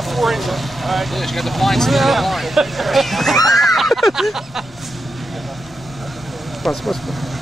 about four inches. All right. Yeah, she got the blinds to the line. Pass, pass.